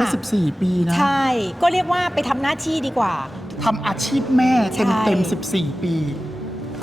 มา14 ปีนะใช่ ก็เรียกว่าไปทำหน้าที่ดีกว่า ทำอาชีพแม่เต็มใช่เต็ม14 ปี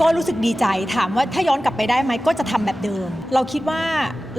ก็รู้สึกดีใจถามว่าถ้าย้อนกลับไปได้ไหมก็จะทำแบบเดิม เราคิดว่า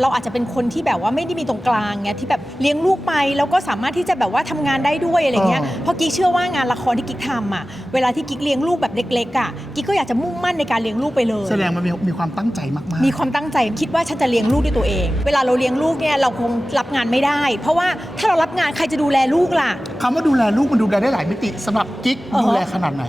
เราอาจจะเป็นคนที่แบบว่าไม่ได้มีตรงกลางไงที่แบบเลี้ยงลูกไปแล้วก็สามารถที่จะแบบว่าทำงานได้ด้วยอะไรเงี้ยอ๋อเพราะกิ๊กเชื่อว่างานละครที่กิ๊กทำอะเวลาที่กิ๊กเลี้ยงลูกแบบเล็กๆอะกิ๊กก็อยากจะมุ่งมั่นในการเลี้ยงลูกไปเลยแสดงมันมีมีความตั้งใจมากๆ มีความตั้งใจคิดว่าฉันจะเลี้ยงลูกด้วยตัวเอง เวลาเราเลี้ยงลูกเนี่ยเราคงรับงานไม่ได้ เพราะว่าถ้าเรารับงานใครจะดูแลลูกล่ะคำว่าดูแลลูกมันดูแลได้หลายมิติสำหรับกิ๊กอ่าฮะดูแลขนาดไหน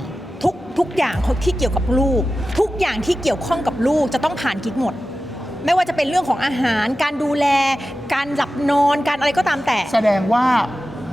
ทุกทุกอย่างที่เกี่ยวกับลูก ทุกอย่างที่เกี่ยวข้องกับลูกจะต้องผ่านกิ๊กหมด ไม่ว่าจะเป็นเรื่องของอาหาร การดูแล การหลับนอนการอะไรก็ตามแต่ แสดงว่า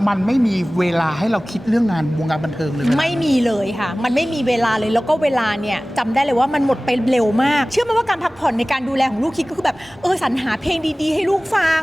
มันไม่มีเวลาให้เราคิดเรื่องงานวงการบันเทิงเลยเวลาไม่มีเลยค่ะ มันไม่มีเวลาเลยแล้วก็เวลาเนี่ยจำได้เลยว่ามันหมดไปเร็วมาก เชื่อไหมว่าการพักผ่อนในการดูแลของลูกคิดก็คือแบบเออสรรหาเพลงดีๆ ให้ลูกฟัง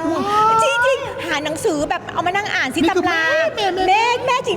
จริงๆ หาหนังสือแบบเอามานั่งอ่านสินี่คือตำราแม่แม่แม่แม่จ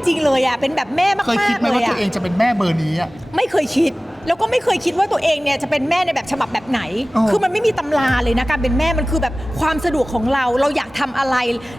ริง ๆ เลยอะเป็นแบบแม่มากเคยคิดๆไหมเลว่ายตัอะวเองจะเป็นแม่เบอร์นี้อะไม่เคยคิด แล้วก็ไม่เคยคิดว่าตัวเองเนี่ยจะเป็นแม่ในแบบฉบับแบบไหน อ๋อ คือมันไม่มีตำราเลยนะการเป็นแม่มันคือแบบความสะดวกของเรา เราอยากทำอะไร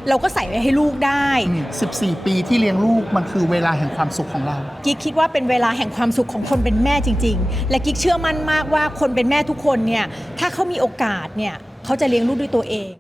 เราก็ใส่ไว้ให้ลูกได้อืม14 ปีที่เลี้ยงลูกมันคือเวลาแห่งความสุขของเรา กิ๊กคิดว่าเป็นเวลาแห่งความสุขของคนเป็นแม่จริง ๆ และกิ๊กเชื่อมั่นมากว่าคนเป็นแม่ทุกคนเนี่ย ถ้าเขามีโอกาสเนี่ย เขาจะเลี้ยงลูกด้วยตัวเอง